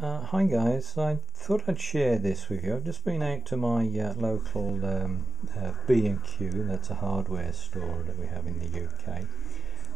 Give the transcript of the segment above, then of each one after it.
Uh, hi guys, I thought I'd share this with you. I've just been out to my uh, local um, uh, B&Q, that's a hardware store that we have in the UK,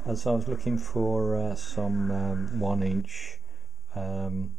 as I was looking for uh, some um, one inch um,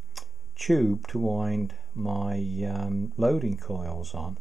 tube to wind my um, loading coils on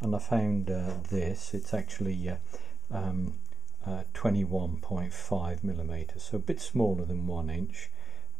and I found uh, this, it's actually uh, um, 21.5 millimeters, so a bit smaller than one inch.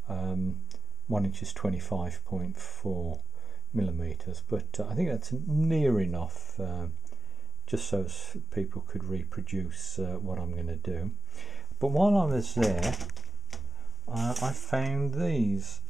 Um, one inch is 25.4 millimeters but uh, I think that's near enough uh, just so people could reproduce uh, what I'm going to do. But while I was there I found these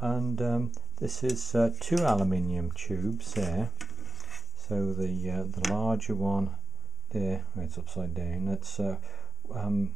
and um, this is uh, two aluminium tubes there. So the uh, the larger one there it's upside down that's uh, um,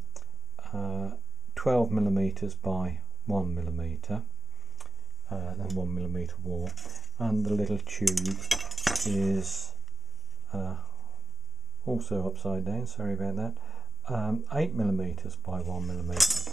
12 millimeters by 1 millimeter. uh, one millimeter wall and the little tube is uh, also upside down sorry about that um, 8 millimeters by 1 millimeter.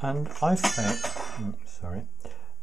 And I found mm, sorry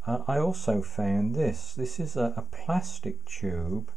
uh, I also found this. This is a, a plastic tube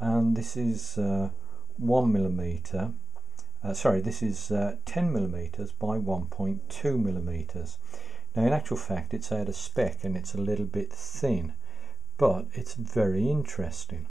and this is uh, 1 millimeter uh, sorry this is uh, 10 millimeters by 1.2 millimeters now in actual fact it's out of spec and it's a little bit thin but it's very interesting.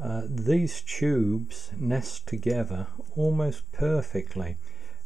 Uh, these tubes nest together almost perfectly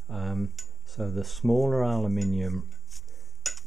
um, so the smaller aluminium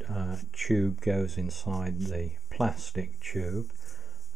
uh, tube goes inside the plastic tube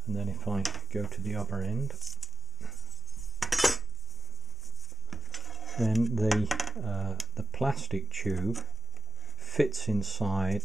and then if I go to the other end then the uh, the plastic tube fits inside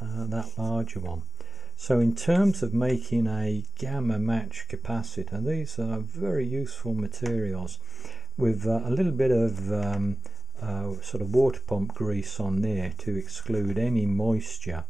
uh, that larger one. So in terms of making a gamma match capacitor, these are very useful materials with uh, a little bit of um, uh, sort of water pump grease on there to exclude any moisture.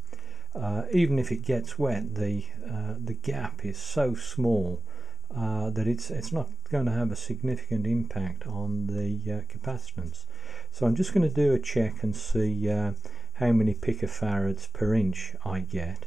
Uh, even if it gets wet, the uh, the gap is so small uh, that it's it's not going to have a significant impact on the uh, capacitance. So I'm just going to do a check and see uh, how many picofarads per inch I get.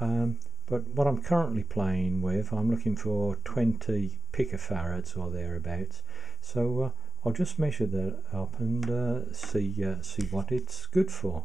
Um, but what I'm currently playing with, I'm looking for 20 picofarads or thereabouts. So uh, I'll just measure that up and uh, see uh, see what it's good for.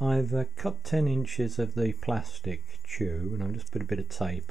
I've cut 10 inches of the plastic tube and I've just put a bit of tape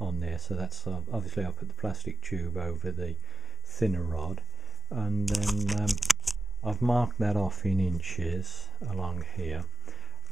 on there. So that's uh, obviously I'll put the plastic tube over the thinner rod. And then um, I've marked that off in inches along here.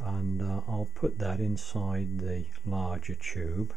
And uh, I'll put that inside the larger tube.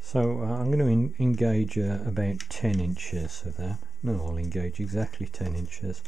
So uh, I'm going to engage uh, about 10 inches of that. No I'll engage exactly 10 inches.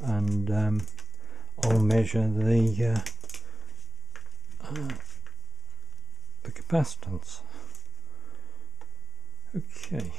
And um, I'll measure the uh, uh, the capacitance okay.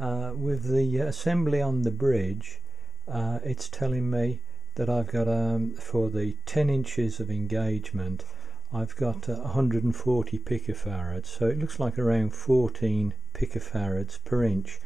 Uh, with the assembly on the bridge uh, it's telling me that I've got um, for the 10 inches of engagement I've got uh, 140 picofarads so it looks like around 14 picofarads per inch.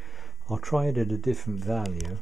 I'll try it at a different value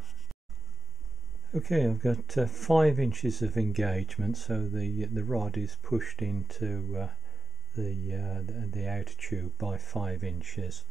okay I've got uh, 5 inches of engagement so the the rod is pushed into uh, the, uh, the, the outer tube by 5 inches.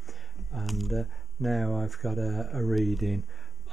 And uh, now I've got a, a reading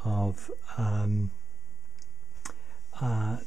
of um, uh,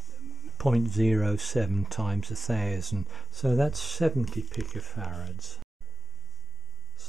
0.07 times a thousand. So that's 70 picofarads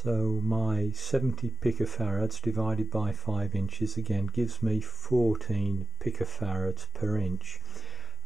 so my 70 picofarads divided by 5 inches again gives me 14 picofarads per inch.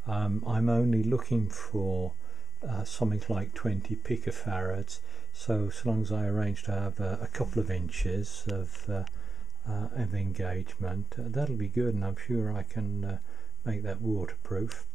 Um, I'm only looking for uh, something like 20 picofarads. So so long as I arrange to have uh, a couple of inches of, uh, uh of engagement uh, that'll be good and I'm sure I can uh, make that waterproof.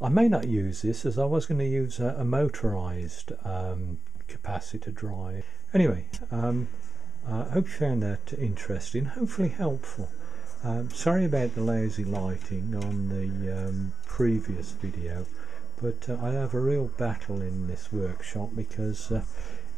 I may not use this as I was going to use a, a motorized um, capacitor drive. Anyway um, I hope you found that interesting hopefully helpful. Um, sorry about the lazy lighting on the um, previous video but uh, I have a real battle in this workshop because uh,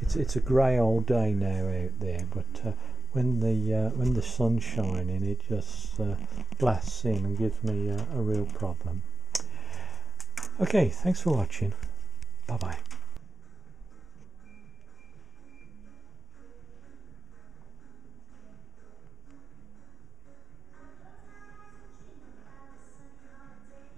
it's it's a grey old day now out there but uh, when the uh, when the sun's shining it just uh, blasts in and gives me a real problem. Okay thanks for watching. Bye bye